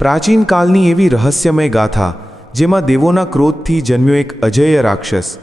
પ્રાચીન કાળની એવી રહસ્યમય ગાથા, જેમાં દેવોના ક્રોધથી જન્મ્યો એક અજેય રાક્ષસ,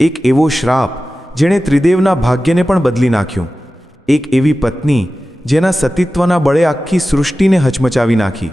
એક એવો શ્રાપ, જેણે ત્રિદેવના ભાગ્યને પણ બદલી નાખ્યું. એક એવી પત્ની, જેના સતીત્વના બળે આખી સૃષ્ટિને હચમચાવી નાખી.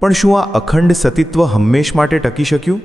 પણ શું આ અખંડ સતીત્વ હંમેશ માટે ટકી શક્યું?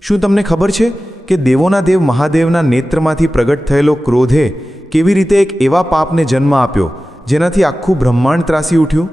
શું તમને ખબર છે કે દેવોના દેવ મહાદેવના નેત્રમાંથી પ્રગટ થયેલો ક્રોધે કેવી રીતે એક એવા પાપને જન્મ આપ્યો, જેનાથી આખું બ્રહ્માંડ ત્રાસી ઉઠ્યું?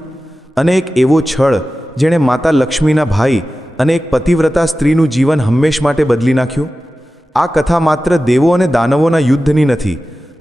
અને એક એવો છળ જેણે માતા લક્ષ્મીના ભાઈ અને એક પતિવ્રતા સ્ત્રીનું જીવન હંમેશ માટે બદલી નાખ્યું? આ કથા માત્ર દેવો અને દાનવોના યુદ્ધની નથી.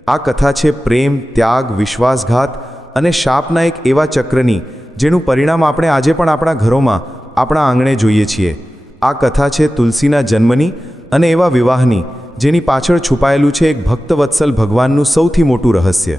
આ કથા છે પ્રેમ, ત્યાગ, વિશ્વાસઘાત અને શાપના એક એવા ચક્રની, જેનું પરિણામ આપણે આજે પણ આપણા ઘરોમાં, આપણા આંગણે જોઈએ છીએ. આ કથા છે તુલસીના જન્મની અને એવા વિવાહની, જેની પાછળ છુપાયેલું છે એક ભક્તવત્સલ ભગવાનનું સૌથી મોટું રહસ્ય.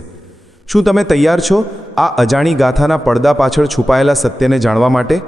શું તમે તૈયાર છો આ અજાણી ગાથાના પડદા પાછળ છુપાયેલા સત્યને જાણવા માટે?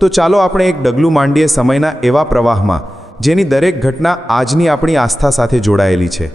તો ચાલો આપણે એક ડગલું માંડીએ સમયના એવા પ્રવાહમાં, જેની દરેક ઘટના આજની આપણી આસ્થા સાથે જોડાયેલી છે.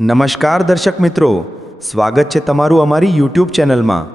નમસ્કાર દર્શક મિત્રો, સ્વાગત છે તમારું અમારી યુટ્યુબ ચેનલમાં.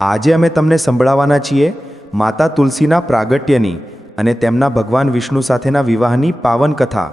આજે અમે તમને સંભળાવવાના છીએ માતા તુલસીના પ્રાગટ્યની અને તેમના ભગવાન વિષ્ણુ સાથેના વિવાહની પાવન કથા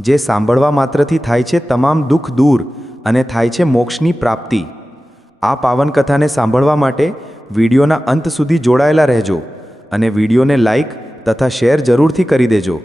જે સાંભળવા માત્રથી થાય છે તમામ દુઃખ દૂર અને થાય છે મોક્ષની પ્રાપ્તિ. આ પાવન કથાને સાંભળવા માટે વિડીયોના અંત સુધી જોડાયેલા રહેજો અને વિડીયોને લાઇક તથા શેર જરૂરથી કરી દેજો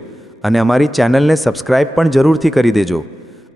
અને અમારી ચેનલને સબસ્ક્રાઇબ પણ જરૂરથી કરી દેજો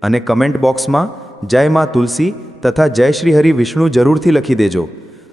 અને કમેન્ટ બોક્સમાં જય માં તુલસી તથા જય શ્રી હરિ વિષ્ણુ જરૂરથી લખી દેજો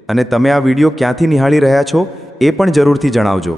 અને તમે આ વીડિયો ક્યાંથી નિહાળી રહ્યા છો એ પણ જરૂરથી જણાવજો.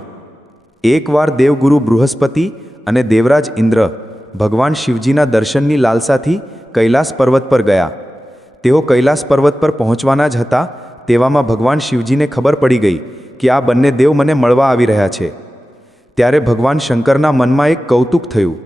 એકવાર દેવગુરુ બૃહસ્પતિ અને દેવરાજ ઇન્દ્ર ભગવાન શિવજીના દર્શનની લાલસાથી કૈલાસ પર્વત પર ગયા. તેઓ કૈલાસ પર્વત પર પહોંચવાના જ હતા, તેવામાં ભગવાન શિવજીને ખબર પડી ગઈ કે આ બંને દેવ મને મળવા આવી રહ્યા છે. ત્યારે ભગવાન શંકરના મનમાં એક કૌતુક થયું.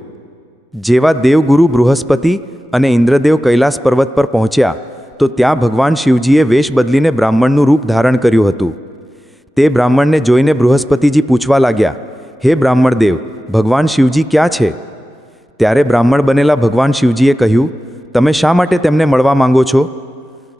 જેવા દેવગુરુ બૃહસ્પતિ અને ઇન્દ્રદેવ કૈલાસ પર્વત પર પહોંચ્યા, તો ત્યાં ભગવાન શિવજીએ વેશ બદલીને બ્રાહ્મણનું રૂપ ધારણ કર્યું હતું. તે બ્રાહ્મણને જોઈને બૃહસ્પતિજી પૂછવા લાગ્યા, હે બ્રાહ્મણ દેવ ભગવાન શિવજી ક્યાં છે? ત્યારે બ્રાહ્મણ બનેલા ભગવાન શિવજીએ કહ્યું તમે શા માટે તેમને મળવા માંગો છો?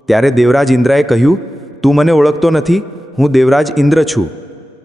ત્યારે દેવરાજ ઇન્દ્રાએ કહ્યું, તું મને ઓળખતો નથી, હું દેવરાજ ઇન્દ્ર છું.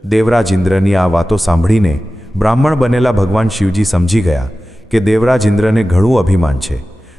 દેવરાજ ઇન્દ્રની આ વાતો સાંભળીને બ્રાહ્મણ બનેલા ભગવાન શિવજી સમજી ગયા કે દેવરાજ ઇન્દ્રને ઘણું અભિમાન છે.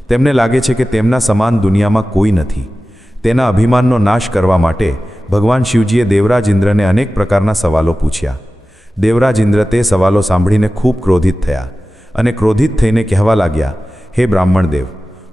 તેમને લાગે છે કે તેમના સમાન દુનિયામાં કોઈ નથી. તેના અભિમાનનો નાશ કરવા માટે ભગવાન શિવજીએ દેવરાજ ઇન્દ્રને અનેક પ્રકારના સવાલો પૂછ્યા. દેવરાજ ઇન્દ્ર તે સવાલો સાંભળીને ખૂબ ક્રોધિત થયા અને ક્રોધિત થઈને કહેવા લાગ્યા, હે બ્રાહ્મણ દેવ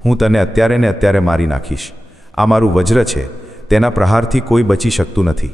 હું તને અત્યારે ને અત્યારે મારી નાખીશ. આ મારું વજ્ર છે, તેના પ્રહારથી કોઈ બચી શકતું નથી.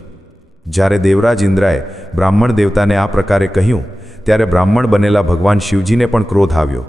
જ્યારે દેવરાજ ઇન્દ્રાએ બ્રાહ્મણ દેવતાને આ પ્રકારે કહ્યું, ત્યારે બ્રાહ્મણ બનેલા ભગવાન શિવજીને પણ ક્રોધ આવ્યો.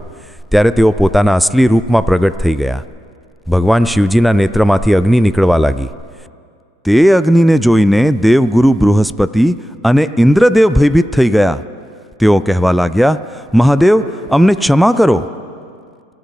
ત્યારે તેઓ પોતાના અસલી રૂપમાં પ્રગટ થઈ ગયા. ભગવાન શિવજીના નેત્રમાંથી અગ્નિ નીકળવા લાગી. તે અગ્નિને જોઈને દેવગુરુ બૃહસ્પતિ અને ઇન્દ્રદેવ ભયભીત થઈ ગયા. તેઓ કહેવા લાગ્યા, મહાદેવ, અમને ક્ષમા કરો.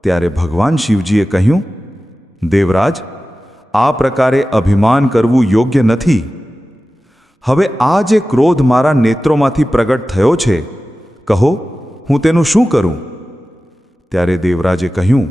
ત્યારે ભગવાન શિવજીએ કહ્યું, દેવરાજ, આ પ્રકારે અભિમાન કરવું યોગ્ય નથી. હવે આ જે ક્રોધ મારા નેત્રોમાંથી પ્રગટ થયો છે, કહો, હું તેનું શું કરું? ત્યારે દેવરાજે કહ્યું,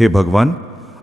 હે ભગવાન,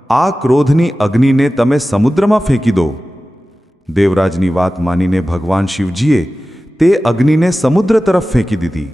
આ ક્રોધની અગ્નિને તમે સમુદ્રમાં ફેંકી દો. દેવરાજની વાત માનીને ભગવાન શિવજીએ તે અગ્નિને સમુદ્ર તરફ ફેંકી દીધી.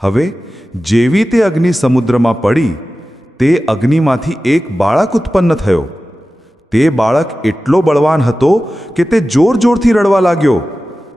હવે જેવી તે અગ્નિ સમુદ્રમાં પડી તે અગ્નિમાંથી એક બાળક ઉત્પન્ન થયો. તે બાળક એટલો બળવાન હતો કે તે જોર જોરથી રડવા લાગ્યો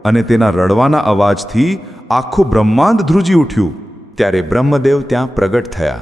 અને તેના રડવાના અવાજથી આખું બ્રહ્માંડ ધ્રુજી ઉઠ્યું. ત્યારે બ્રહ્મદેવ ત્યાં પ્રગટ થયા.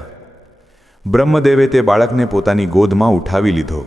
બ્રહ્મદેવે તે બાળકને પોતાની ગોદમાં ઉઠાવી લીધો.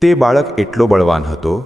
તે બાળક એટલો બળવાન હતો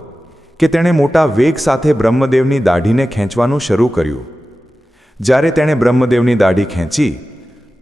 કે તેણે મોટા વેગ સાથે બ્રહ્મદેવની દાઢીને ખેંચવાનું શરૂ કર્યું. જ્યારે તેણે બ્રહ્મદેવની દાઢી ખેંચી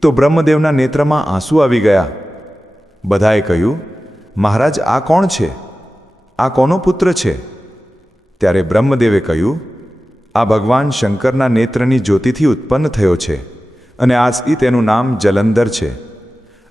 તો બ્રહ્મદેવના નેત્રમાં આંસુ આવી ગયા. બધાએ કહ્યું, મહારાજ, આ કોણ છે? આ કોનો પુત્ર છે? ત્યારે બ્રહ્મદેવે કહ્યું, આ ભગવાન શંકરના નેત્રની જ્યોતિથી ઉત્પન્ન થયો છે અને આજથી તેનું નામ જલંધર છે.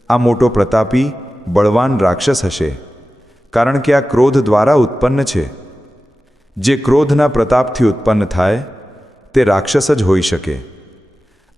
આ મોટો પ્રતાપી બળવાન રાક્ષસ હશે, કારણ કે આ ક્રોધ દ્વારા ઉત્પન્ન છે. જે ક્રોધના પ્રતાપથી ઉત્પન્ન થાય, તે રાક્ષસ જ હોઈ શકે.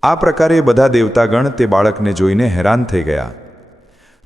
આ પ્રકારે બધા દેવતાગણ તે બાળકને જોઈને હેરાન થઈ ગયા.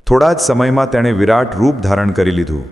થોડા જ સમયમાં તેણે વિરાટ રૂપ ધારણ કરી લીધું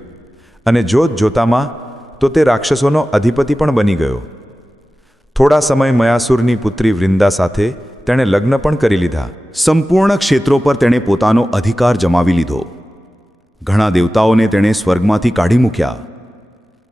અને જોત જોતામાં તો તે રાક્ષસોનો અધિપતિ પણ બની ગયો. થોડા સમય મયાસુરની પુત્રી વૃંદા સાથે તેણે લગ્ન પણ કરી લીધા. સંપૂર્ણ ક્ષેત્રો પર તેણે પોતાનો અધિકાર જમાવી લીધો. ઘણા દેવતાઓને તેણે સ્વર્ગમાંથી કાઢી મૂક્યા.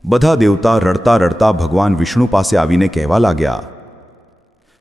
બધા દેવતા રડતા રડતા ભગવાન વિષ્ણુ પાસે આવીને કહેવા લાગ્યા,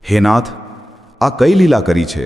હે નાથ આ કઈ લીલા કરી છે?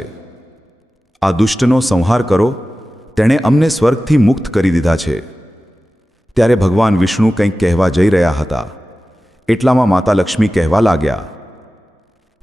આ દુષ્ટનો સંહાર કરો, તેણે અમને સ્વર્ગથી મુક્ત કરી દીધા છે. ત્યારે ભગવાન વિષ્ણુ કંઈક કહેવા જઈ રહ્યા હતા. એટલામાં માતા લક્ષ્મી કહેવા લાગ્યા,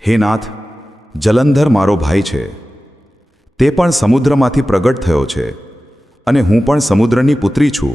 હે નાથ, જલંધર મારો ભાઈ છે. તે પણ સમુદ્રમાંથી પ્રગટ થયો છે અને હું પણ સમુદ્રની પુત્રી છું.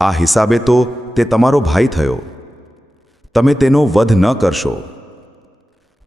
આ હિસાબે તો તે તમારો ભાઈ થયો. તમે તેનો વધ ન કરશો.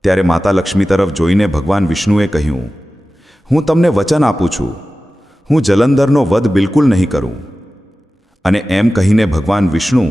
ત્યારે માતા લક્ષ્મી તરફ જોઈને ભગવાન વિષ્ણુએ કહ્યું, હું તમને વચન આપું છું. હું જલંધરનો વધ બિલકુલ નહીં કરું. અને એમ કહીને ભગવાન વિષ્ણુ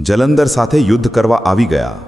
જલંધર સાથે યુદ્ધ કરવા આવી ગયા.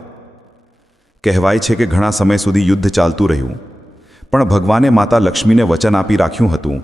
કહેવાય છે કે ઘણા સમય સુધી યુદ્ધ ચાલતું રહ્યું, પણ ભગવાને માતા લક્ષ્મીને વચન આપી રાખ્યું હતું.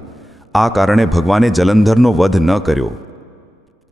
આ કારણે ભગવાને જલંધરનો વધ ન કર્યો.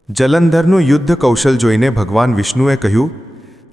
જલંધરનું યુદ્ધ કૌશલ જોઈને ભગવાન વિષ્ણુએ કહ્યું,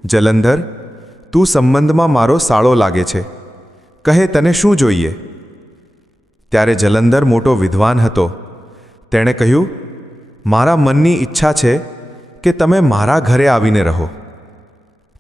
જલંધર તું સંબંધમાં મારો સાળો લાગે છે. કહે, તને શું જોઈએ? ત્યારે જલંધર મોટો વિદ્વાન હતો. તેણે કહ્યું, મારા મનની ઈચ્છા છે કે તમે મારા ઘરે આવીને રહો.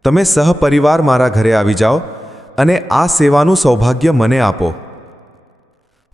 તમે સહપરિવાર મારા ઘરે આવી જાઓ અને આ સેવાનું સૌભાગ્ય મને આપો.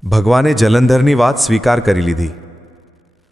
ભગવાને જલંધરની વાત સ્વીકાર કરી લીધી.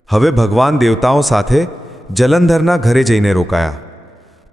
હવે ભગવાન દેવતાઓ સાથે જલંધરના ઘરે જઈને રોકાયા.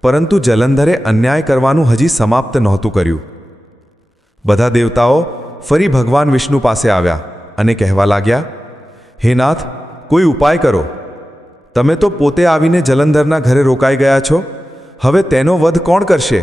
પરંતુ જલંધરે અન્યાય કરવાનું હજી સમાપ્ત નહોતું કર્યું. બધા દેવતાઓ ફરી ભગવાન વિષ્ણુ પાસે આવ્યા અને કહેવા લાગ્યા, હે નાથ, કોઈ ઉપાય કરો. તમે તો પોતે આવીને જલંધરના ઘરે રોકાઈ ગયા છો. હવે તેનો વધ કોણ કરશે?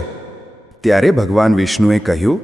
ત્યારે ભગવાન વિષ્ણુએ કહ્યું,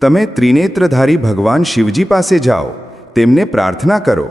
તમે ત્રિનેત્રધારી ભગવાન શિવજી પાસે જાઓ. તેમને પ્રાર્થના કરો.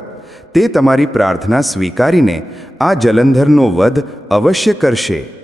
તે તમારી પ્રાર્થના સ્વીકારીને આ જલંધરનો વધ અવશ્ય કરશે.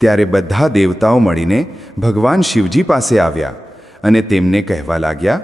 ત્યારે બધા દેવતાઓ મળીને ભગવાન શિવજી પાસે આવ્યા અને તેમને કહેવા લાગ્યા,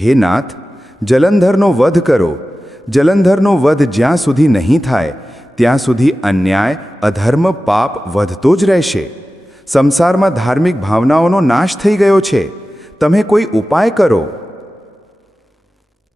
હે નાથ, જલંધરનો વધ કરો. જલંધરનો વધ જ્યાં સુધી નહીં થાય, ત્યાં સુધી અન્યાય, અધર્મ, પાપ વધતો જ રહેશે. સંસારમાં ધાર્મિક ભાવનાઓનો નાશ થઈ ગયો છે. તમે કોઈ ઉપાય કરો.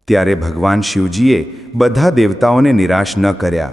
ત્યારે ભગવાન શિવજીએ બધા દેવતાઓને નિરાશ ન કર્યા.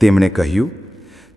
તેમણે કહ્યું,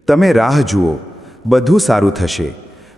તમે રાહ જુઓ. બધું સારું થશે.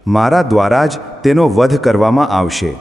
મારા દ્વારા જ તેનો વધ કરવામાં આવશે.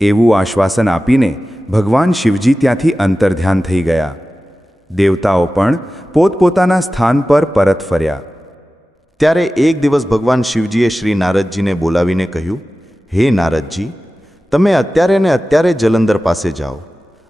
એવું આશ્વાસન આપીને ભગવાન શિવજી ત્યાંથી અંતર્ધ્યાન થઈ ગયા. દેવતાઓ પણ પોતપોતાના સ્થાન પર પરત ફર્યા. ત્યારે એક દિવસ ભગવાન શિવજીએ શ્રી નારદજીને બોલાવીને કહ્યું, હે નારદજી, તમે અત્યારે ને અત્યારે જલંધર પાસે જાઓ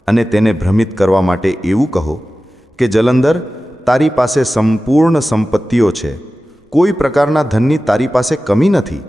અને તેને ભ્રમિત કરવા માટે એવું કહો કે જલંધર તારી પાસે સંપૂર્ણ સંપત્તિઓ છે. કોઈ પ્રકારના ધનની તારી પાસે કમી નથી.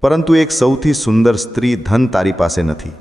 પરંતુ એક સૌથી સુંદર સ્ત્રી ધન તારી પાસે નથી.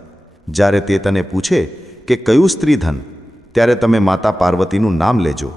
જ્યારે તે તને પૂછે કે કયું સ્ત્રી ધન, ત્યારે તમે માતા પાર્વતીનું નામ લેજો.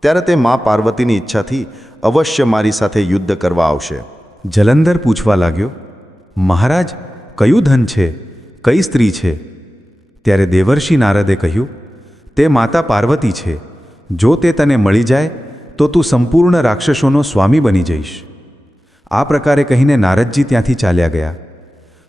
ત્યારે તે મા પાર્વતીની ઈચ્છાથી અવશ્ય મારી સાથે યુદ્ધ કરવા આવશે. જલંધર પૂછવા લાગ્યો, મહારાજ, કયું ધન છે? કઈ સ્ત્રી છે? ત્યારે દેવર્ષિ નારદે કહ્યું, તે માતા પાર્વતી છે. જો તે તને મળી જાય તો તું સંપૂર્ણ રાક્ષસોનો સ્વામી બની જઈશ. આ પ્રકારે કહીને નારદજી ત્યાંથી ચાલ્યા ગયા.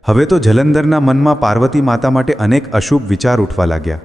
હવે તો જલંધરના મનમાં પાર્વતી માતા માટે અનેક અશુભ વિચાર ઉઠવા લાગ્યા.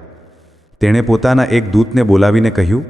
તેણે પોતાના એક દૂતને બોલાવીને કહ્યું,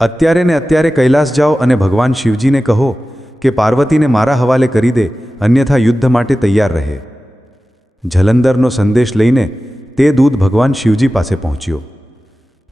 અત્યારે ને અત્યારે કૈલાસ જાઓ અને ભગવાન શિવજીને કહો કે પાર્વતીને મારા હવાલે કરી દે, અન્યથા યુદ્ધ માટે તૈયાર રહે. જલંધરનો સંદેશ લઈને તે દૂત ભગવાન શિવજી પાસે પહોંચ્યો.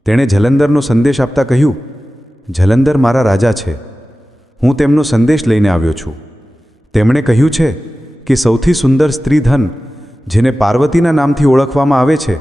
તેણે જલંધરનો સંદેશ આપતા કહ્યું જલંધર મારા રાજા છે. હું તેમનો સંદેશ લઈને આવ્યો છું. તેમણે કહ્યું છે કે સૌથી સુંદર સ્ત્રી ધન જેને પાર્વતીના નામથી ઓળખવામાં આવે છે,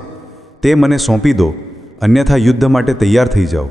તે મને સોંપી દો, અન્યથા યુદ્ધ માટે તૈયાર થઈ જાઓ.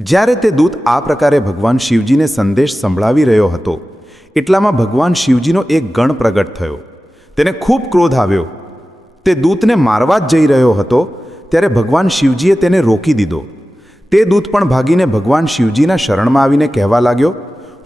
જ્યારે તે દૂત આ પ્રકારે ભગવાન શિવજીને સંદેશ સંભળાવી રહ્યો હતો, એટલામાં ભગવાન શિવજીનો એક ગણ પ્રગટ થયો. તેને ખૂબ ક્રોધ આવ્યો. તે દૂતને મારવા જ જઈ રહ્યો હતો, ત્યારે ભગવાન શિવજીએ તેને રોકી દીધો. તે દૂત પણ ભાગીને ભગવાન શિવજીના શરણમાં આવીને કહેવા લાગ્યો,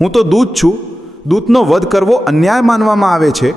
હું તો દૂત છું. દૂતનો વધ કરવો અન્યાય માનવામાં આવે છે.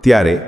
ત્યારે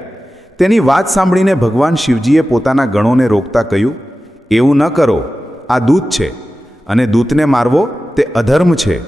તેની વાત સાંભળીને ભગવાન શિવજીએ પોતાના ગણોને રોકતા કહ્યું, એવું ન કરો. આ દૂત છે અને દૂતને મારવો તે અધર્મ છે.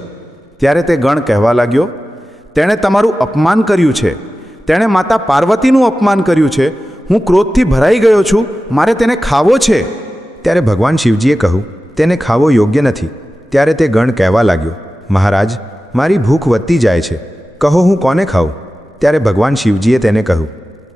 ત્યારે તે ગણ કહેવા લાગ્યો, તેણે તમારું અપમાન કર્યું છે. તેણે માતા પાર્વતીનું અપમાન કર્યું છે. હું ક્રોધથી ભરાઈ ગયો છું. મારે તેને ખાવો છે. ત્યારે ભગવાન શિવજીએ કહ્યું તેને ખાવો યોગ્ય નથી. ત્યારે તે ગણ કહેવા લાગ્યો, મહારાજ, મારી ભૂખ વધતી જાય છે. કહો હું કોને ખાઉં? ત્યારે ભગવાન શિવજીએ તેને કહ્યું,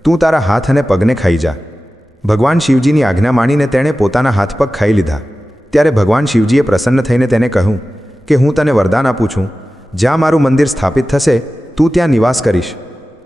તું તારા હાથ અને પગને ખાઈ જા. ભગવાન શિવજીની આજ્ઞા માણીને તેણે પોતાના હાથ પગ ખાઈ લીધા. ત્યારે ભગવાન શિવજીએ પ્રસન્ન થઈને તેને કહ્યું, કે હું તને વરદાન આપું છું. જ્યાં મારું મંદિર સ્થાપિત થશે, તું ત્યાં નિવાસ કરીશ.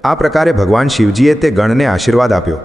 આ પ્રકારે ભગવાન શિવજીએ તે ગણને આશીર્વાદ આપ્યો.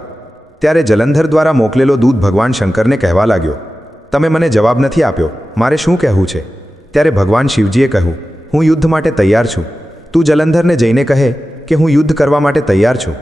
ત્યારે જલંધર દ્વારા મોકલેલો દૂધ ભગવાન શંકરને કહેવા લાગ્યો તમે મને જવાબ નથી આપ્યો. મારે શું કહેવું છે? ત્યારે ભગવાન શિવજીએ કહ્યું, હું યુદ્ધ માટે તૈયાર છું. તું જલંધરને જઈને કહે કે હું યુદ્ધ કરવા માટે તૈયાર છું.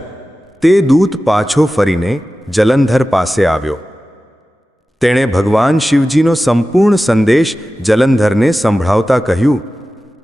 તે દૂત પાછો ફરીને જલંધર પાસે આવ્યો. તેણે ભગવાન શિવજીનો સંપૂર્ણ સંદેશ જલંધરને સંભળાવતા કહ્યું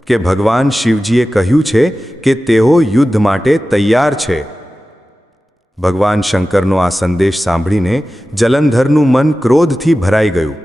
કે ભગવાન શિવજીએ કહ્યું છે કે તેઓ યુદ્ધ માટે તૈયાર છે. ભગવાન શંકરનો આ સંદેશ સાંભળીને જલંધરનું મન ક્રોધથી ભરાઈ ગયું.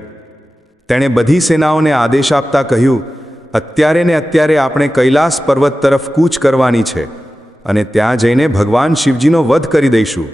તેણે બધી સેનાઓને આદેશ આપતા કહ્યું, અત્યારે ને અત્યારે આપણે કૈલાસ પર્વત તરફ કૂચ કરવાની છે અને ત્યાં જઈને ભગવાન શિવજીનો વધ કરી દઈશું.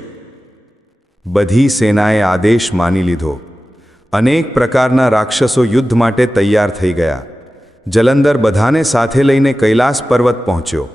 બધી સેનાએ આદેશ માની લીધો. અનેક પ્રકારના રાક્ષસો યુદ્ધ માટે તૈયાર થઈ ગયા. જલંધર બધાને સાથે લઈને કૈલાસ પર્વત પહોંચ્યો.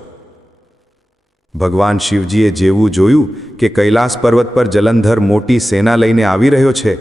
ભગવાન શિવજીએ જેવું જોયું કે કૈલાસ પર્વત પર જલંધર મોટી સેના લઈને આવી રહ્યો છે,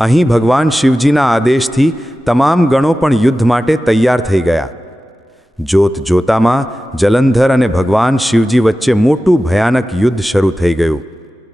અહીં ભગવાન શિવજીના આદેશથી તમામ ગણો પણ યુદ્ધ માટે તૈયાર થઈ ગયા. જોત જોતામાં જલંધર અને ભગવાન શિવજી વચ્ચે મોટું ભયાનક યુદ્ધ શરૂ થઈ ગયું.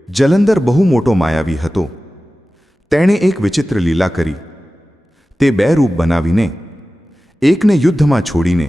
જલંધર બહુ મોટો માયાવી હતો. તેણે એક વિચિત્ર લીલા કરી. તે બે રૂપ બનાવીને, એકને યુદ્ધમાં છોડીને,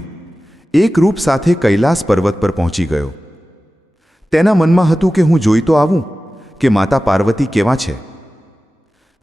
એક રૂપ સાથે કૈલાસ પર્વત પર પહોંચી ગયો. તેના મનમાં હતું કે હું જોઈ તો આવું, કે માતા પાર્વતી કેવા છે?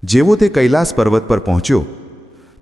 જેવો તે કૈલાસ પર્વત પર પહોંચ્યો,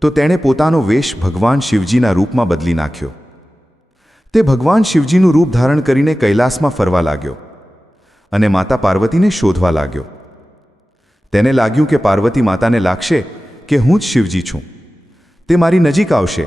તો તેણે પોતાનો વેશ ભગવાન શિવજીના રૂપમાં બદલી નાખ્યો. તે ભગવાન શિવજીનું રૂપ ધારણ કરીને કૈલાસમાં ફરવા લાગ્યો અને માતા પાર્વતીને શોધવા લાગ્યો. તેને લાગ્યું કે પાર્વતી માતાને લાગશે કે હું જ શિવજી છું. તે મારી નજીક આવશે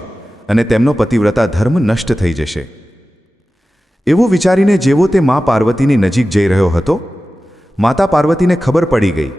અને તેમનો પતિવ્રતા ધર્મ નષ્ટ થઈ જશે. એવો વિચારીને જેવો તે મા પાર્વતીની નજીક જઈ રહ્યો હતો, માતા પાર્વતીને ખબર પડી ગઈ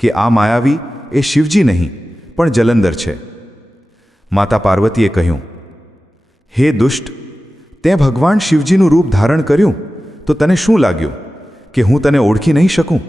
કે આ માયાવી એ શિવજી નહીં, પણ જલંધર છે. માતા પાર્વતીએ કહ્યું, હે દુષ્ટ તે ભગવાન શિવજીનું રૂપ ધારણ કર્યું, તો તને શું લાગ્યું કે હું તને ઓળખી નહીં શકું?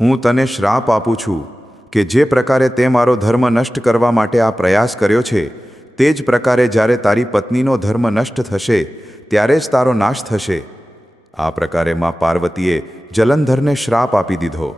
હું તને શ્રાપ આપું છું કે જે પ્રકારે તે મારો ધર્મ નષ્ટ કરવા માટે આ પ્રયાસ કર્યો છે તે જ પ્રકારે જ્યારે તારી પત્નીનો ધર્મ નષ્ટ થશે, ત્યારે જ તારો નાશ થશે. આ પ્રકારે માં પાર્વતીએ જલંધરને શ્રાપ આપી દીધો.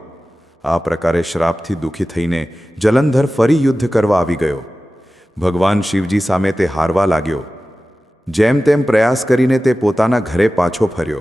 આ પ્રકારે શ્રાપથી દુઃખી થઈને જલંધર ફરી યુદ્ધ કરવા આવી ગયો. ભગવાન શિવજી સામે તે હારવા લાગ્યો. જેમ તેમ પ્રયાસ કરીને તે પોતાના ઘરે પાછો ફર્યો.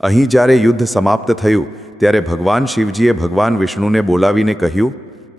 અહીં જ્યારે યુદ્ધ સમાપ્ત થયું, ત્યારે ભગવાન શિવજીએ ભગવાન વિષ્ણુને બોલાવીને કહ્યું,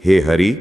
હે હરિ,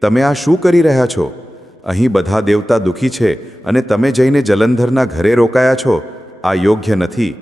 તમે આ શું કરી રહ્યા છો? અહીં બધા દેવતા દુઃખી છે અને તમે જઈને જલંધરના ઘરે રોકાયા છો, આ યોગ્ય નથી.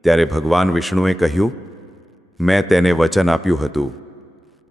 ત્યારે ભગવાન વિષ્ણુએ કહ્યું, મેં તેને વચન આપ્યું હતું.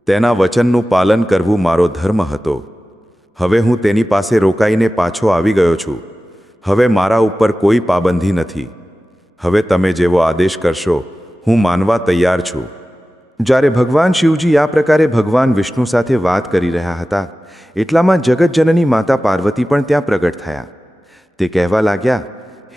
તેના વચનનું પાલન કરવું મારો ધર્મ હતો. હવે હું તેની પાસે રોકાઈને પાછો આવી ગયો છું. હવે મારા ઉપર કોઈ પાબંધી નથી. હવે તમે જેવો આદેશ કરશો, હું માનવા તૈયાર છું. જ્યારે ભગવાન શિવજી આ પ્રકારે ભગવાન વિષ્ણુ સાથે વાત કરી રહ્યા હતા એટલામાં જગતજનની માતા પાર્વતી પણ ત્યાં પ્રગટ થયા. તે કહેવા લાગ્યા,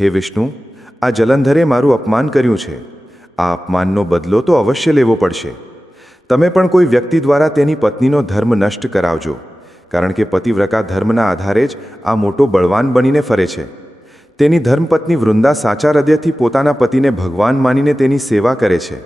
હે વિષ્ણુ, આ જલંધરે મારું અપમાન કર્યું છે. આ અપમાનનો બદલો તો અવશ્ય લેવો પડશે. તમે પણ કોઈ વ્યક્તિ દ્વારા તેની પત્નીનો ધર્મ નષ્ટ કરાવજો, કારણ કે પતિવ્રતા ધર્મના આધારે જ આ મોટો બળવાન બનીને ફરે છે. તેની ધર્મપત્ની વૃંદા સાચા હૃદયથી પોતાના પતિને ભગવાન માનીને તેની સેવા કરે છે.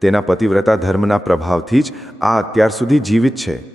તેના પતિવ્રતા ધર્મના પ્રભાવથી જ આ અત્યાર સુધી જીવિત છે.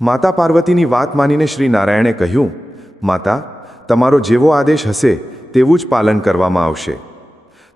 માતા પાર્વતીની વાત માનીને શ્રી નારાયણે કહ્યું, માતા, તમારો જેવો આદેશ હશે તેવું જ પાલન કરવામાં આવશે.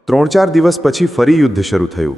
ત્રણ ચાર દિવસ પછી ફરી યુદ્ધ શરૂ થયું.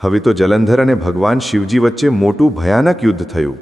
હવે તો જલંધર અને ભગવાન શિવજી વચ્ચે મોટું ભયાનક યુદ્ધ થયું.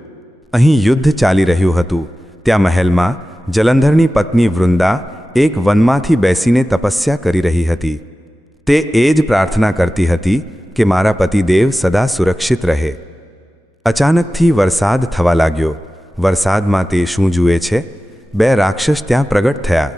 અહીં યુદ્ધ ચાલી રહ્યું હતું. ત્યાં મહેલમાં જલંધરની પત્ની વૃંદા એક વનમાંથી બેસીને તપસ્યા કરી રહી હતી. તે એ જ પ્રાર્થના કરતી હતી કે મારા પતિદેવ સદા સુરક્ષિત રહે. અચાનકથી વરસાદ થવા લાગ્યો. વરસાદમાં તે શું જુએ છે? બે રાક્ષસ ત્યાં પ્રગટ થયા.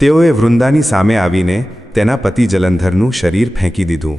તેઓએ વૃંદાની સામે આવીને તેના પતિ જલંધરનું શરીર ફેંકી દીધું.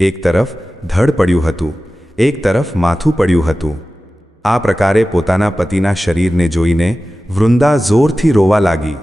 એક તરફ ધડ પડ્યું હતું, એક તરફ માથું પડ્યું હતું. આ પ્રકારે પોતાના પતિના શરીરને જોઈને વૃંદા જોરથી રોવા લાગી.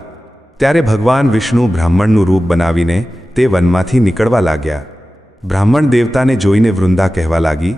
ત્યારે ભગવાન વિષ્ણુ બ્રાહ્મણનું રૂપ બનાવીને તે વનમાંથી નીકળવા લાગ્યા. બ્રાહ્મણ દેવતાને જોઈને વૃંદા કહેવા લાગી,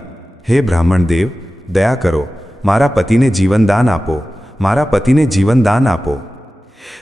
હે બ્રાહ્મણ દેવ દયા કરો. મારા પતિને જીવનદાન આપો. મારા પતિને જીવનદાન આપો.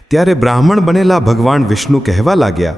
ત્યારે બ્રાહ્મણ બનેલા ભગવાન વિષ્ણુ કહેવા લાગ્યા,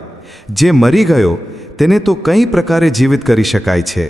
જે મરી ગયો, તેને તો કઈ પ્રકારે જીવિત કરી શકાય છે?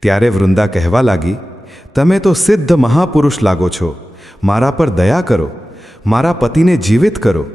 ત્યારે વૃંદા કહેવા લાગી, તમે તો સિદ્ધ મહાપુરુષ લાગો છો. મારા પર દયા કરો. મારા પતિને જીવિત કરો.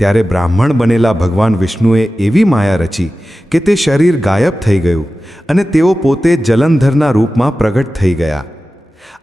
ત્યારે બ્રાહ્મણ બનેલા ભગવાન વિષ્ણુએ એવી માયા રચી કે તે શરીર ગાયબ થઈ ગયું અને તેઓ પોતે જલંધરના રૂપમાં પ્રગટ થઈ ગયા.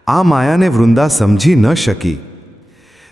આ માયાને વૃંદા સમજી ન શકી.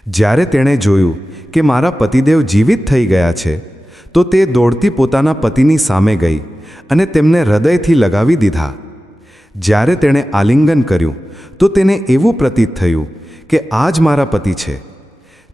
જ્યારે તેણે જોયું કે મારા પતિદેવ જીવિત થઈ ગયા છે, તો તે દોડતી પોતાના પતિની સામે ગઈ અને તેમને હૃદયથી લગાવી દીધા. જ્યારે તેણે આલિંગન કર્યું, તો તેને એવું પ્રતીત થયું કે આ જ મારા પતિ છે.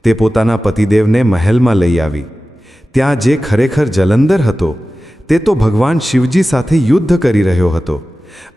તે પોતાના પતિદેવને મહેલમાં લઈ આવી. ત્યાં જે ખરેખર જલંધર હતો, તે તો ભગવાન શિવજી સાથે યુદ્ધ કરી રહ્યો હતો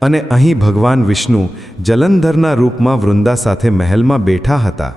અને અહીં ભગવાન વિષ્ણુ જલંધરના રૂપમાં વૃંદા સાથે મહેલમાં બેઠા હતા.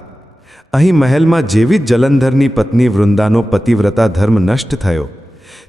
અહીં મહેલમાં જેવી જ જલંધરની પત્ની વૃંદાનો પતિવ્રતા ધર્મ નષ્ટ થયો,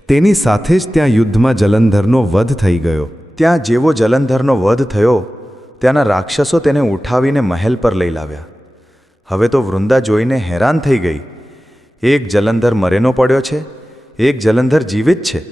તેની સાથે જ ત્યાં યુદ્ધમાં જલંધરનો વધ થઈ ગયો. ત્યાં જેવો જલંધરનો વધ થયો, ત્યાંના રાક્ષસો તેને ઉઠાવીને મહેલ પર લઈ લાવ્યા. હવે તો વૃંદા જોઈને હેરાન થઈ ગઈ. એક જલંધર મરેનો પડ્યો છે, એક જલંધર જીવિત છે.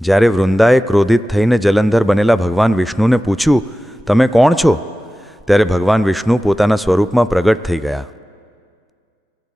જ્યારે વૃંદાએ ક્રોધિત થઈને જલંધર બનેલા ભગવાન વિષ્ણુને પૂછ્યું, તમે કોણ છો? ત્યારે ભગવાન વિષ્ણુ પોતાના સ્વરૂપમાં પ્રગટ થઈ ગયા.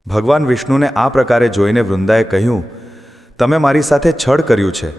ભગવાન વિષ્ણુને આ પ્રકારે જોઈને વૃંદાએ કહ્યું, તમે મારી સાથે છળ કર્યું છે.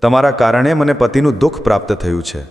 તમારા કારણે મને પતિનું દુઃખ પ્રાપ્ત થયું છે.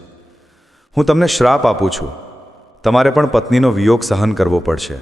હું તમને શ્રાપ આપું છું. તમારે પણ પત્નીનો વિયોગ સહન કરવો પડશે.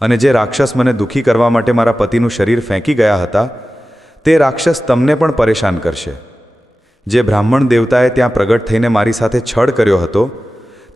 અને જે રાક્ષસ મને દુઃખી કરવા માટે મારા પતિનું શરીર ફેંકી ગયા હતા, તે રાક્ષસ તમને પણ પરેશાન કરશે. જે બ્રાહ્મણ દેવતાએ ત્યાં પ્રગટ થઈને મારી સાથે છળ કર્યો હતો,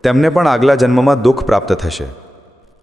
તેમને પણ આગલા જન્મમાં દુઃખ પ્રાપ્ત થશે.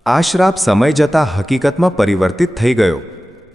આ શ્રાપ સમય જતાં હકીકતમાં પરિવર્તિત થઈ ગયો.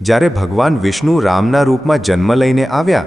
જ્યારે ભગવાન વિષ્ણુ રામના રૂપમાં જન્મ લઈને આવ્યા,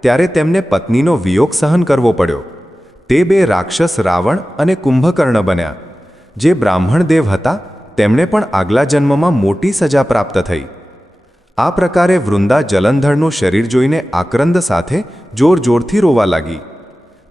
ત્યારે તેમને પત્નીનો વિયોગ સહન કરવો પડ્યો. તે બે રાક્ષસ રાવણ અને કુંભકર્ણ બન્યા. જે બ્રાહ્મણ દેવ હતા, તેમણે પણ આગલા જન્મમાં મોટી સજા પ્રાપ્ત થઈ. આ પ્રકારે વૃંદા જલંધરનું શરીર જોઈને આક્રંદ સાથે જોર જોરથી રોવા લાગી.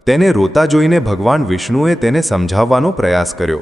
તેને રોતા જોઈને ભગવાન વિષ્ણુએ તેને સમજાવવાનો પ્રયાસ કર્યો.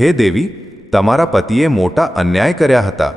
હે દેવી, તમારા પતિએ મોટા અન્યાય કર્યા હતા,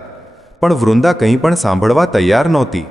પણ વૃંદા કંઈ પણ સાંભળવા તૈયાર નહોતી.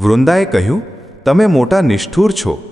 વૃંદાએ કહ્યું, તમે મોટા નિષ્ઠુર છો,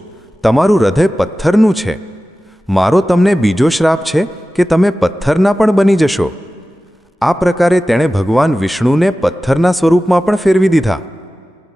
તમારું હૃદય પથ્થરનું છે. મારો તમને બીજો શ્રાપ છે કે તમે પથ્થરના પણ બની જશો. આ પ્રકારે તેણે ભગવાન વિષ્ણુને પથ્થરના સ્વરૂપમાં પણ ફેરવી દીધા.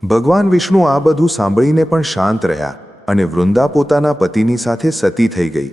ભગવાન વિષ્ણુ આ બધું સાંભળીને પણ શાંત રહ્યા અને વૃંદા પોતાના પતિની સાથે સતી થઈ ગઈ.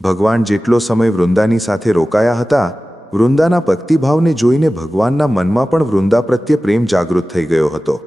ભગવાન જેટલો સમય વૃંદાની સાથે રોકાયા હતા, વૃંદાના ભક્તિભાવને જોઈને ભગવાનના મનમાં પણ વૃંદા પ્રત્યે પ્રેમ જાગૃત થઈ ગયો હતો.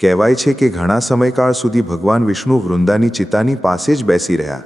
કહેવાય છે કે ઘણા સમયકાળ સુધી ભગવાન વિષ્ણુ વૃંદાની ચિતાની પાસે જ બેસી રહ્યા.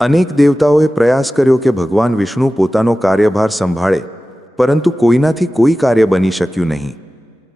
અનેક દેવતાઓએ પ્રયાસ કર્યો કે ભગવાન વિષ્ણુ પોતાનો કાર્યભાર સંભાળે, પરંતુ કોઈનાથી કોઈ કાર્ય બની શક્યું નહીં.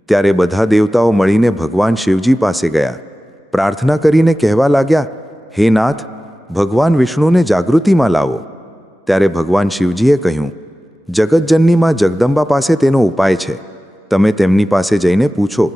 ત્યારે બધા દેવતાઓ મળીને ભગવાન શિવજી પાસે ગયા. પ્રાર્થના કરીને કહેવા લાગ્યા, હે નાથ, ભગવાન વિષ્ણુને જાગૃતિમાં લાવો. ત્યારે ભગવાન શિવજીએ કહ્યું, જગતજનનીમાં જગદંબા પાસે તેનો ઉપાય છે. તમે તેમની પાસે જઈને પૂછો.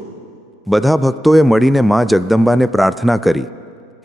બધા ભક્તોએ મળીને માં જગદંબાને પ્રાર્થના કરી,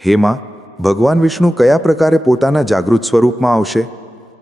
હે માં ભગવાન વિષ્ણુ કયા પ્રકારે પોતાના જાગૃત સ્વરૂપમાં આવશે?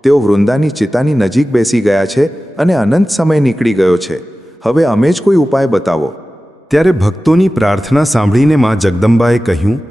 તેઓ વૃંદાની ચિતાની નજીક બેસી ગયા છે અને અનંત સમય નીકળી ગયો છે. હવે અમે જ કોઈ ઉપાય બતાવો. ત્યારે ભક્તોની પ્રાર્થના સાંભળીને માં જગદંબાએ કહ્યું,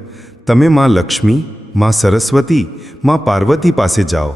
તમે માં લક્ષ્મી, માં સરસ્વતી, માં પાર્વતી પાસે જાઓ.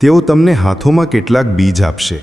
તેઓ તમને હાથોમાં કેટલાક બીજ આપશે.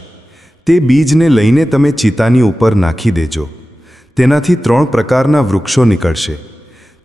તે બીજને લઈને તમે ચિતાની ઉપર નાખી દેજો. તેનાથી ત્રણ પ્રકારના વૃક્ષો નીકળશે.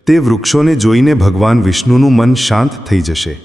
તે વૃક્ષોને જોઈને ભગવાન વિષ્ણુનું મન શાંત થઈ જશે.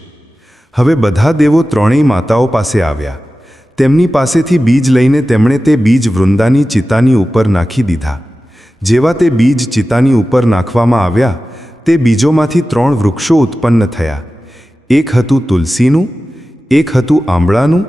હવે બધા દેવો ત્રણેય માતાઓ પાસે આવ્યા. તેમની પાસેથી બીજ લઈને તેમણે તે બીજ વૃંદાની ચિતાની ઉપર નાખી દીધા. જેવા તે બીજ ચિતાની ઉપર નાખવામાં આવ્યા, તે બીજોમાંથી ત્રણ વૃક્ષો ઉત્પન્ન થયા. એક હતું તુલસીનું, એક હતું આંબળાનું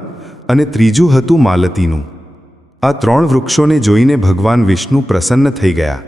અને ત્રીજું હતું માલતીનું. આ ત્રણ વૃક્ષોને જોઈને ભગવાન વિષ્ણુ પ્રસન્ન થઈ ગયા.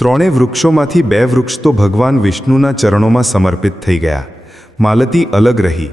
ત્રણેય વૃક્ષોમાંથી બે વૃક્ષ તો ભગવાન વિષ્ણુના ચરણોમાં સમર્પિત થઈ ગયા. માલતી અલગ રહી.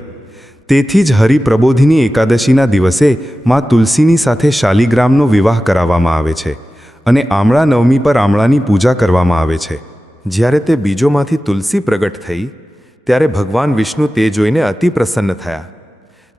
તેથી જ હરિપ્રબોધિની એકાદશીના દિવસે માં તુલસીની સાથે શાલિગ્રામનો વિવાહ કરાવવામાં આવે છે અને આમળા નવમી પર આમળાની પૂજા કરવામાં આવે છે. જ્યારે તે બીજોમાંથી તુલસી પ્રગટ થઈ, ત્યારે ભગવાન વિષ્ણુ તે જોઈને અતિ પ્રસન્ન થયા.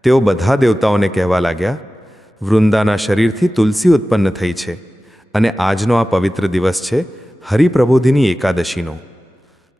તેઓ બધા દેવતાઓને કહેવા લાગ્યા, વૃંદાના શરીરથી તુલસી ઉત્પન્ન થઈ છે અને આજનો આ પવિત્ર દિવસ છે હરિપ્રબોધિની એકાદશીનો.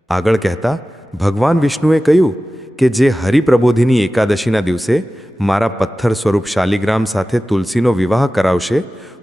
આગળ કહેતા, ભગવાન વિષ્ણુએ કહ્યું કે જે હરિપ્રબોધિની એકાદશીના દિવસે મારા પથ્થર સ્વરૂપ શાલિગ્રામ સાથે તુલસીનો વિવાહ કરાવશે,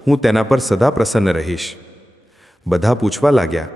હું તેના પર સદા પ્રસન્ન રહીશ. બધા પૂછવા લાગ્યા,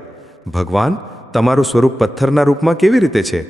ભગવાન, તમારું સ્વરૂપ પથ્થરના રૂપમાં કેવી રીતે છે?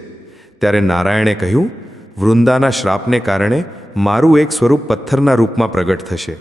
ત્યારે નારાયણે કહ્યું, વૃંદાના શ્રાપને કારણે મારું એક સ્વરૂપ પથ્થરના રૂપમાં પ્રગટ થશે.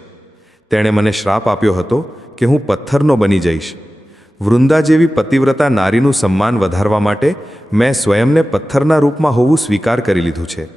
તેણે મને શ્રાપ આપ્યો હતો કે હું પથ્થરનો બની જઈશ. વૃંદા જેવી પતિવ્રતા નારીનું સન્માન વધારવા માટે મેં સ્વયંને પથ્થરના રૂપમાં હોવું સ્વીકાર કરી લીધું છે.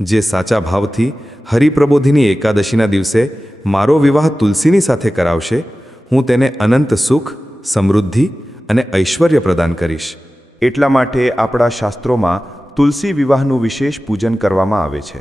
જે સાચા ભાવથી હરિપ્રબોધિની એકાદશીના દિવસે મારો વિવાહ તુલસીની સાથે કરાવશે, હું તેને અનંત સુખ, સમૃદ્ધિ અને ઐશ્વર્ય પ્રદાન કરીશ. એટલા માટે આપણા શાસ્ત્રોમાં તુલસી વિવાહનું વિશેષ પૂજન કરવામાં આવે છે.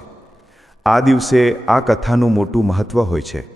આ દિવસે આ કથાનું મોટું મહત્વ હોય છે.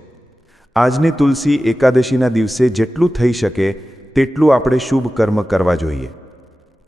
આજની તુલસી એકાદશીના દિવસે જેટલું થઈ શકે તેટલું આપણે શુભ કર્મ કરવા જોઈએ.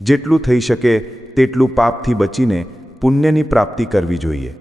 જેટલું થઈ શકે તેટલું પાપથી બચીને પુણ્યની પ્રાપ્તિ કરવી જોઈએ.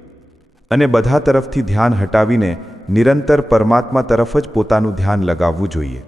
અને બધા તરફથી ધ્યાન હટાવીને નિરંતર પરમાત્મા તરફ જ પોતાનું ધ્યાન લગાવવું જોઈએ.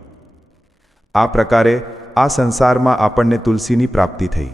આ પ્રકારે આ સંસારમાં આપણને તુલસીની પ્રાપ્તિ થઈ.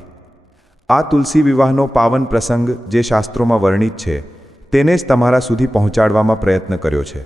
આ તુલસી વિવાહનો પાવન પ્રસંગ જે શાસ્ત્રોમાં વર્ણિત છે, તેને જ તમારા સુધી પહોંચાડવામાં પ્રયત્ન કર્યો છે.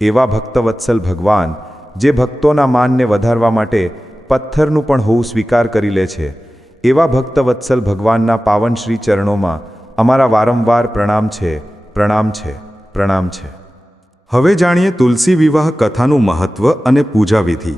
એવા ભક્તવત્સલ ભગવાન જે ભક્તોના માનને વધારવા માટે પથ્થરનું પણ હોવું સ્વીકાર કરી લે છે. એવા ભક્ત વત્સલ ભગવાનના પાવન શ્રી ચરણોમાં અમારા વારંવાર પ્રણામ છે પ્રણામ છે પ્રણામ છે. હવે જાણીએ તુલસી વિવાહ કથાનું મહત્વ અને પૂજા વિધિ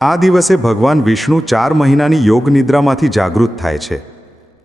આ દિવસે ભગવાન વિષ્ણુ ચાર મહિનાની યોગ નિદ્રામાંથી જાગૃત થાય છે.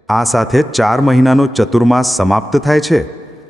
આ સાથે ચાર મહિનાનો ચતુર્માસ સમાપ્ત થાય છે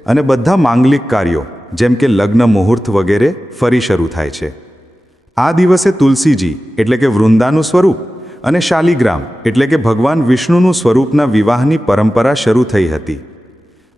અને બધા માંગલિક કાર્યો, જેમ કે લગ્ન મુહૂર્ત વગેરે, ફરી શરૂ થાય છે. આ દિવસે તુલસીજી, એટલે કે વૃંદાનું સ્વરૂપ, અને શાલિગ્રામ, એટલે કે ભગવાન વિષ્ણુનું સ્વરૂપના વિવાહની પરંપરા શરૂ થઈ હતી.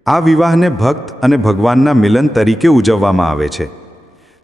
આ વિવાહને ભક્ત અને ભગવાનના મિલન તરીકે ઉજવવામાં આવે છે.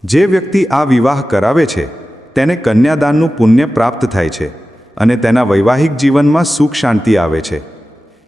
જે વ્યક્તિ આ વિવાહ કરાવે છે, તેને કન્યાદાનનું પુણ્ય પ્રાપ્ત થાય છે, અને તેના વૈવાહિક જીવનમાં સુખ શાંતિ આવે છે.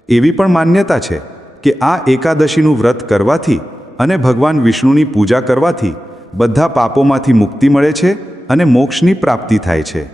એવી પણ માન્યતા છે કે આ એકાદશીનું વ્રત કરવાથી અને ભગવાન વિષ્ણુની પૂજા કરવાથી બધા પાપોમાંથી મુક્તિ મળે છે અને મોક્ષની પ્રાપ્તિ થાય છે.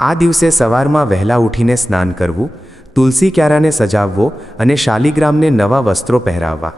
આ દિવસે સવારમાં વહેલા ઉઠીને સ્નાન કરવું, તુલસી ક્યારાને સજાવવો અને શાલિગ્રામને નવા વસ્ત્રો પહેરાવવા.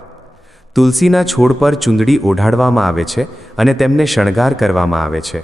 તુલસીના છોડ પર ચૂંદડી ઓઢાડવામાં આવે છે અને તેમને શણગાર કરવામાં આવે છે.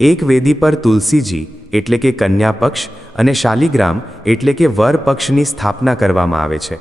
એક વેદી પર તુલસીજી એટલે કે કન્યા પક્ષ અને શાલિગ્રામ એટલે કે વર પક્ષની સ્થાપના કરવામાં આવે છે.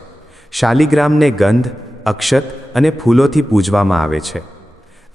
શાલિગ્રામને ગંધ, અક્ષત અને ફૂલોથી પૂજવામાં આવે છે.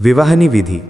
વિવાહની વિધિ.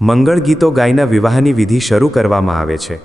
મંગળ ગીતો ગાયના વિવાહની વિધિ શરૂ કરવામાં આવે છે.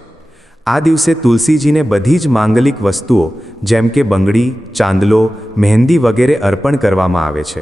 આ દિવસે તુલસીજીને બધી જ માંગલિક વસ્તુઓ, જેમ કે બંગડી, ચાંદલો, મહેંદી વગેરે અર્પણ કરવામાં આવે છે.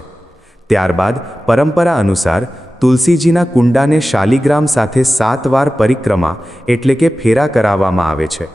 ત્યારબાદ પરંપરા અનુસાર તુલસીજીના કુંડાને શાલિગ્રામ સાથે સાત વાર પરિક્રમા એટલે કે ફેરા કરાવવામાં આવે છે.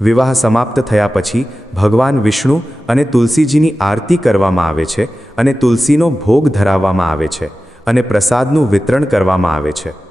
વિવાહ સમાપ્ત થયા પછી ભગવાન વિષ્ણુ અને તુલસીજીની આરતી કરવામાં આવે છે અને તુલસીનો ભોગ ધરાવવામાં આવે છે અને પ્રસાદનું વિતરણ કરવામાં આવે છે.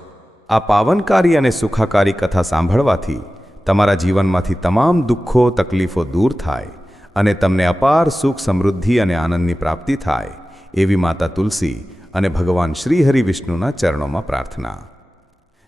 આ પાવનકારી અને સુખાકારી કથા સાંભળવાથી તમારા જીવનમાંથી તમામ દુઃખો, તકલીફો દૂર થાય અને તમને અપાર સુખ સમૃદ્ધિ અને આનંદની પ્રાપ્તિ થાય, એવી માતા તુલસી અને ભગવાન શ્રી હરિ વિષ્ણુના ચરણોમાં પ્રાર્થના.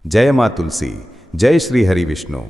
જય મા તુલસી, જય શ્રી હરિ વિષ્ણુ.